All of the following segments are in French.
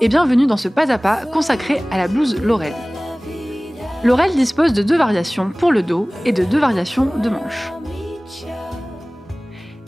Et bienvenue dans ce pas à pas consacré à la blouse Laurel. Laurel dispose de deux variations pour le dos et de deux variations de manches.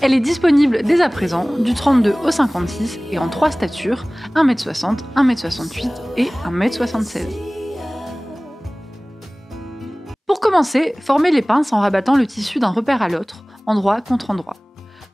Elle est disponible dès à présent du 32 au 56 et en trois statures 1m60, 1m68 et 1m76. Pour commencer, formez les pinces en rabattant le tissu d'un repère à l'autre, endroit contre endroit.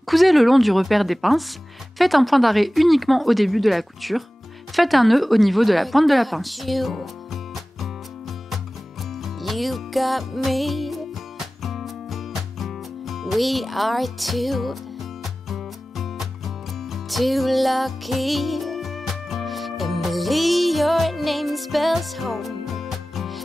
Cousez le long du repère des pinces, faites un point d'arrêt uniquement au début de la couture, faites un nœud au niveau de la pointe de la pince.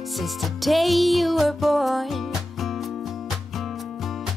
Since the day you were born.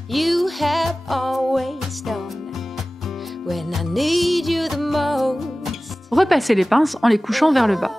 You have always known when I need you the most. Repassez les pinces en les couchant vers le bas.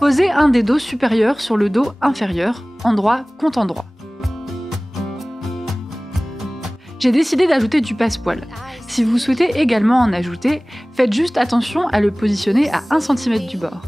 Posez un des dos supérieurs sur le dos inférieur, endroit contre endroit. J'ai décidé d'ajouter du passepoil. Si vous souhaitez également en ajouter, faites juste attention à le positionner à 1 cm du bord.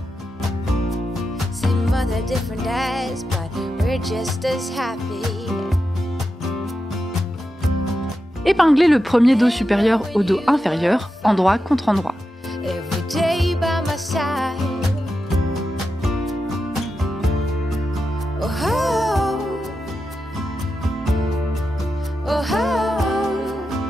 Épinglez le premier dos supérieur au dos inférieur, endroit contre endroit.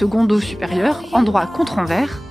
Second dos supérieur, endroit contre envers,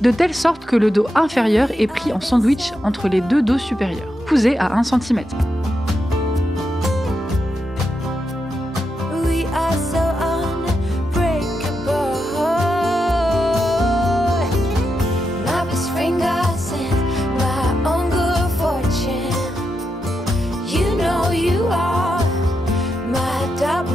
de telle sorte que le dos inférieur est pris en sandwich entre les deux dos supérieurs. Cousez à 1 cm.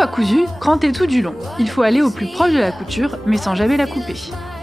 Fois cousu, crantez tout du long. Il faut aller au plus proche de la couture, mais sans jamais la couper.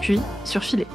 Puis, surfiler.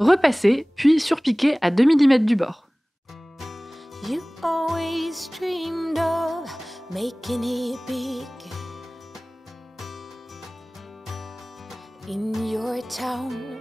Repassez, puis surpiquez à 2 mm du bord. In your town,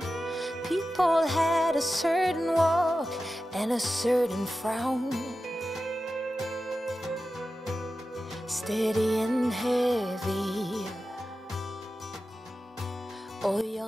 people had a certain walk and a certain frown.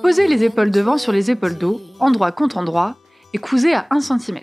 Posez les épaules devant sur les épaules dos, endroit contre endroit, et cousez à 1 cm.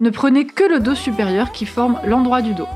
Ne prenez que le dos supérieur qui forme l'endroit du dos.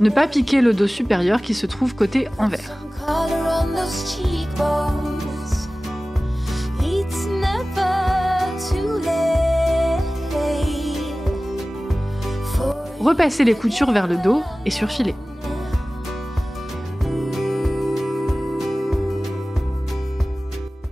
Ne pas piquer le dos supérieur qui se trouve côté envers. Repassez les coutures vers le dos et surfiler.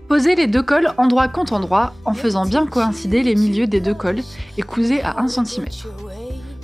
Posez les deux cols endroit contre endroit en faisant bien coïncider les milieux des deux cols et cousez à 1 cm.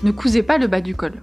Ne cousez pas le bas du col.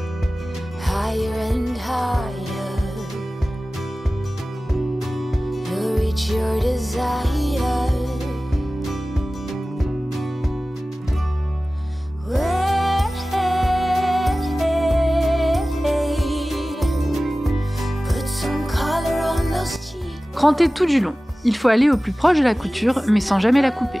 Crantez tout du long. Il faut aller au plus proche de la couture, mais sans jamais la couper.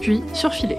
Puis surfiler.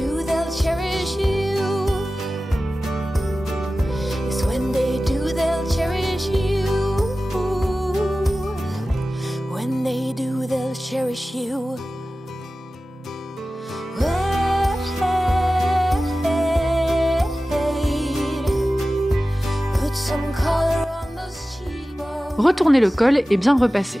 Retournez le col et bien repasser.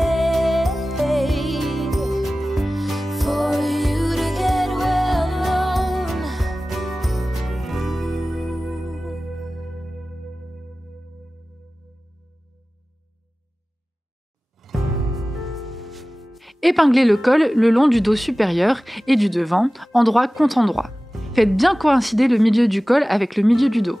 Épinglez le col le long du dos supérieur et du devant, endroit contre endroit. Faites bien coïncider le milieu du col avec le milieu du dos.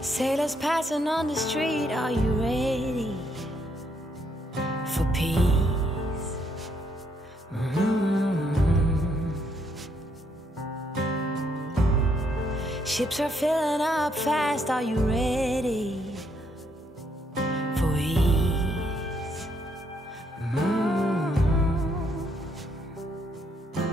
Sailors passing on the street, are you ready for peace? Mm. Ships are filling up fast, are you ready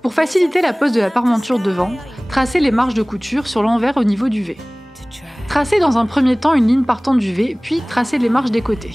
Pour faciliter la pose de la parmenture devant, tracez les marges de couture sur l'envers au niveau du V. Tracez dans un premier temps une ligne partant du V, puis tracez les marges des côtés.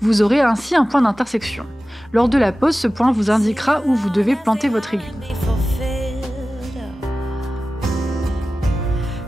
Vous aurez ainsi un point d'intersection. Lors de la pose, ce point vous indiquera où vous devez planter votre aiguille.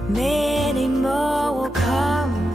Many more will come,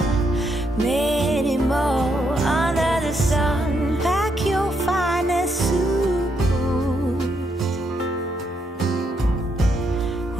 many more under the sun. Pack your finest suit.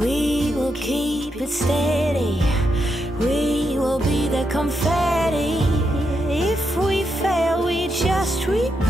We will keep it steady. We will be the confetti. If we fail, we just reboot.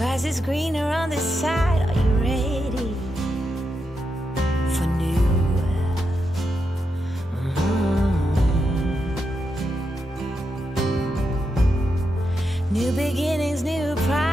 Grass is greener on this side. Are you ready for new? Mhm. New beginnings, new pride.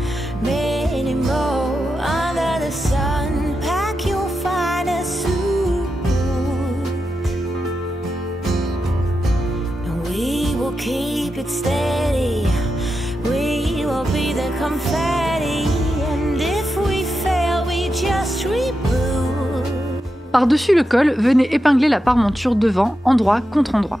Par-dessus le col, venez épingler la parmenture devant, endroit contre endroit.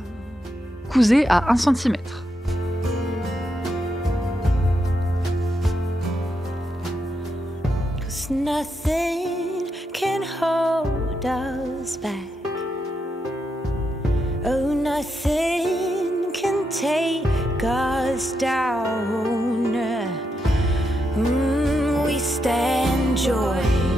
Cousez à 1 cm.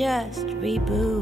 Just reboot.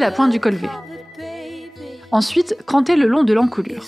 La pointe du col V. Ensuite, crantez le long de l'encolure.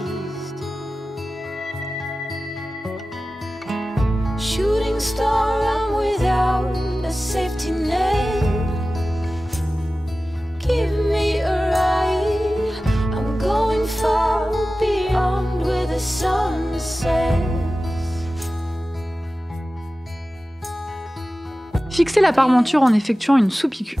Fixez la parmenture en effectuant une comfort.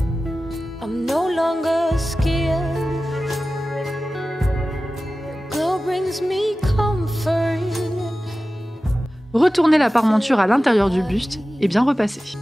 Retournez la parmenture à l'intérieur du buste et bien repassez.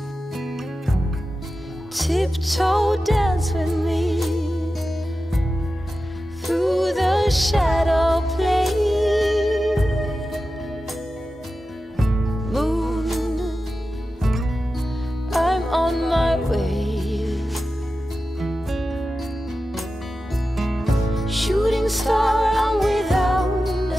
Tiptoe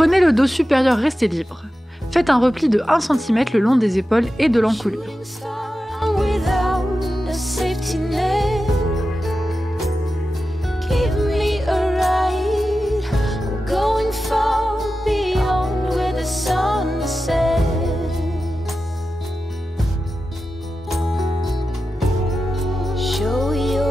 Prenez le dos supérieur resté libre. Faites un repli de 1 cm le long des épaules et de l'encolure.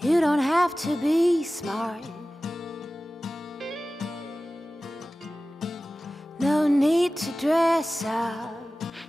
You.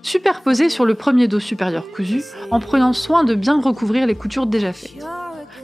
Superposez sur le premier dos supérieur cousu en prenant soin de bien recouvrir les coutures déjà faites.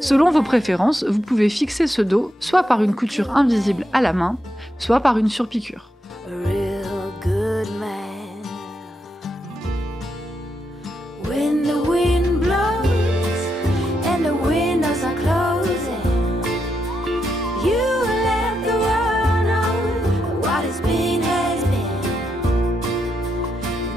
Selon vos préférences, vous pouvez fixer ce dos soit par une couture invisible à la main, soit par une surpiqûre.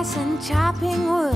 Rice and chopping wood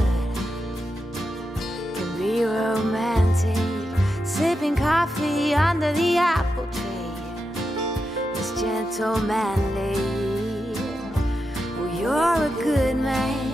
can be romantic. Sipping coffee under the apple tree is gentlemanly. Well, you're a good man,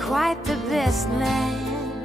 quite the best man,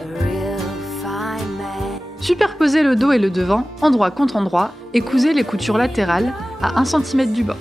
a real fine man. Superposez le dos et le devant, endroit contre endroit, et cousez les coutures latérales à 1 cm du bord.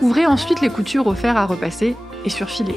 Ouvrez ensuite les coutures au fer à repasser et surfilez.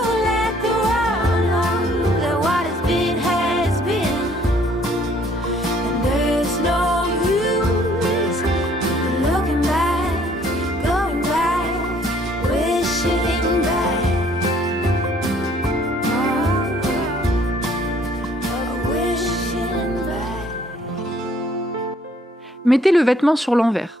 Le vêtement sur l'envers.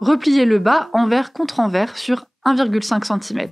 Repliez le bas envers contre envers sur 1,5 cm.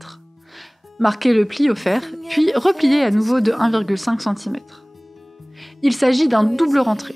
Marquez le pli au fer, puis repliez à nouveau de 1,5 cm. Il s'agit d'un double rentré.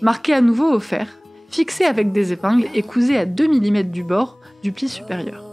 Marquez à nouveau au fer, fixez avec des épingles et cousez à 2 mm du bord du pli supérieur.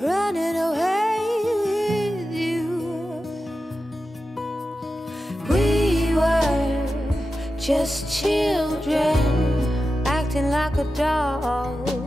Running away with you. We were just children acting like a doll.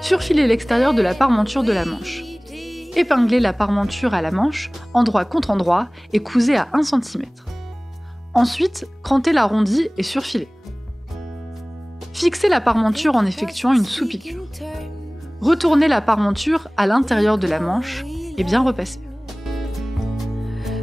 Surfilez l'extérieur de la parmenture de la manche. Épinglez la parmenture à la manche, endroit contre endroit, et cousez à 1 cm. Ensuite, crantez l'arrondi et surfilez. Fixez la parmenture en effectuant une sous-piqûre. Retournez la parmenture à l'intérieur de la manche et bien repassez.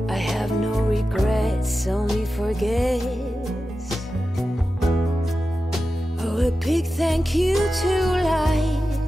I have no regrets, only forgets. A big thank you to life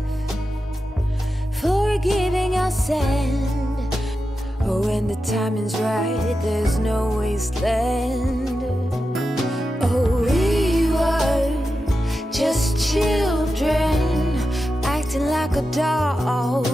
for giving us sand. Oh, when the timing's right, there's no wasteland. Oh, we were just children acting like adults.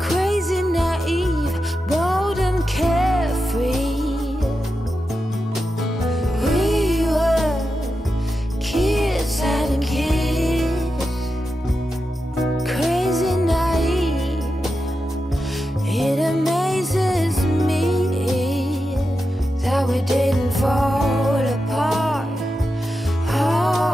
Crazy, naive, bold, and carefree.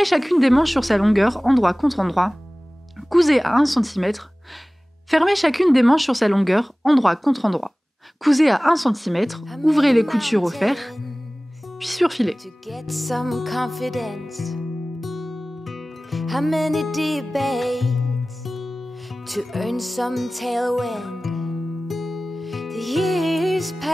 Fermez chacune des manches sur sa longueur, endroit contre endroit. Cousez à 1 cm. Fermez chacune des manches sur sa longueur, endroit contre endroit. Cousez à 1 cm, ouvrez les coutures au fer, puis surfilez.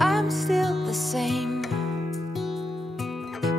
I'm still the same.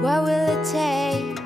What will it take?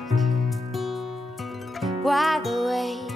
Why the wait?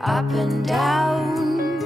Up and down.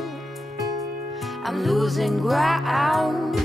I'm losing ground.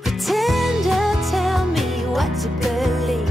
Pretender, tell me what to believe.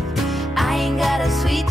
I ain't got a sweet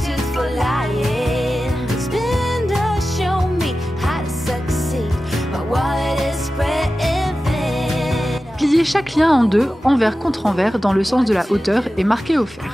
chaque lien en deux, envers contre envers, dans le sens de la hauteur et marquez au fer.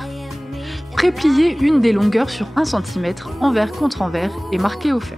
Prépliez une des longueurs sur 1 cm, envers contre envers, et marquez au fer.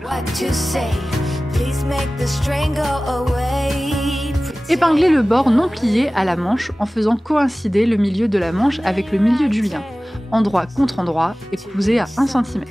Épinglez le bord non plié à la manche en faisant coïncider le milieu de la manche avec le milieu du lien, endroit contre endroit, et cousez à 1 cm.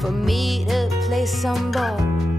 for me to play some ball?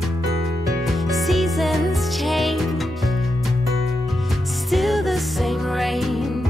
still the same range.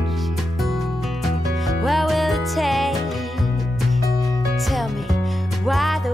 Will take? Tell me the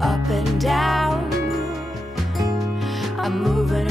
up and down. Moving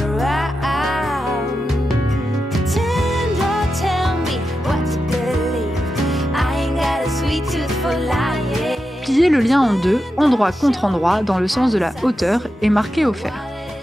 le lien en deux, endroit contre endroit, dans le sens de la hauteur et marqué au fer.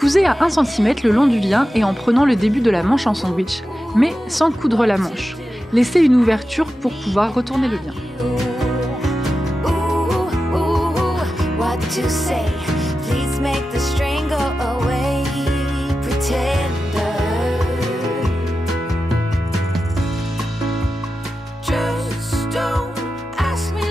Cousez à 1 cm le long du lien et en prenant le début de la manche en sandwich, mais sans coudre la manche. Laissez une ouverture pour pouvoir retourner le lien.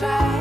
try.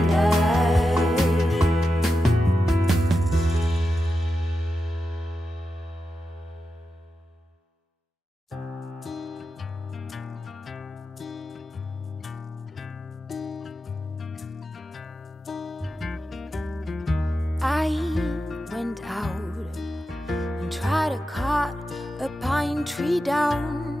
tree down,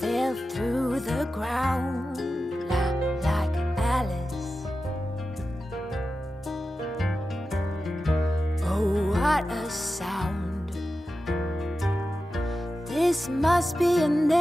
fell through the ground like Alice. Oh, what a sound! This must be a nest.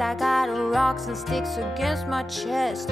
I got rocks and sticks against my chest.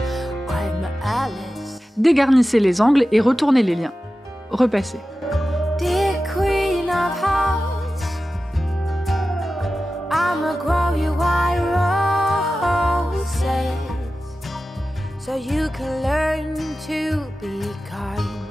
I'm Alice. Dégarnissez les angles et retournez les liens. Repassez. you can learn to be kind.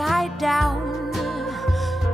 upside down.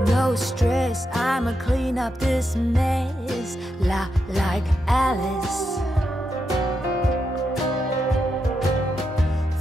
No stress, I'ma clean up this mess. La like Alice.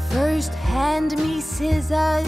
First hand me scissors,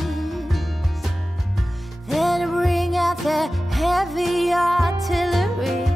then bring out the heavy artillery.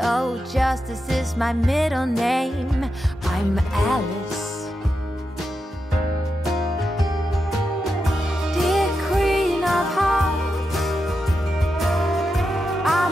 Oh, justice is my middle name. I'm Alice.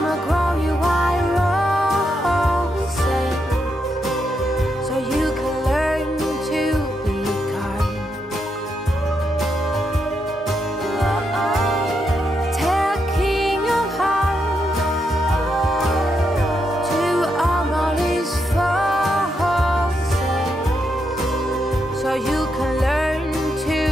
I'm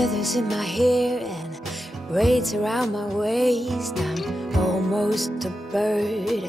feathers in my hair and braids around my waist. I'm almost a bird.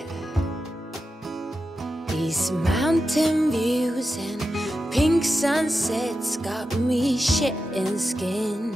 These mountain views and pink sunsets got me shitting skin.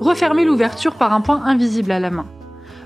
Refermez l'ouverture par un point invisible à la main.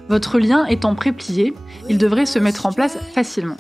Votre lien étant préplié, il devrait se mettre en place facilement.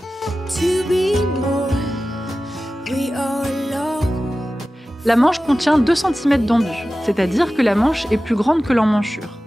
La manche contient 2 cm d'embu, c'est-à-dire que la manche est plus grande que l'emmanchure.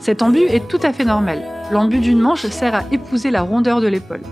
Cet embu est tout à fait normal. L'embu d'une manche sert à épouser la rondeur de l'épaule.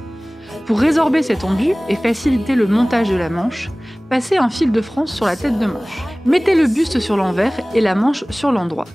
Pour résorber cet embu et faciliter le montage de la manche, passez un fil de France sur la tête de manche. Mettez le buste sur l'envers et la manche sur l'endroit.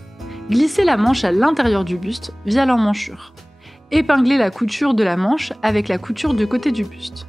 Glissez la manche à l'intérieur du buste via l'emmanchure. Épinglez la couture de la manche avec la couture du côté du buste.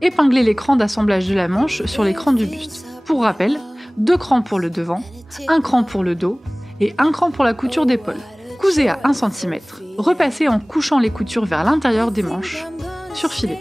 Épinglez l'écran d'assemblage de la manche sur l'écran du buste. Pour rappel, deux crans pour le devant, un cran pour le dos et un cran pour la couture d'épaule. Cousez à 1 cm. Repassez en couchant les coutures vers l'intérieur des manches. Surfilez.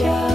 show.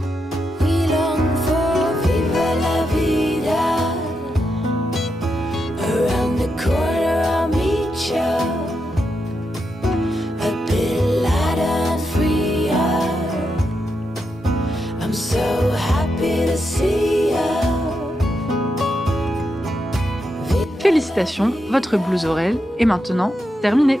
Votre blouse Aurel est maintenant terminée.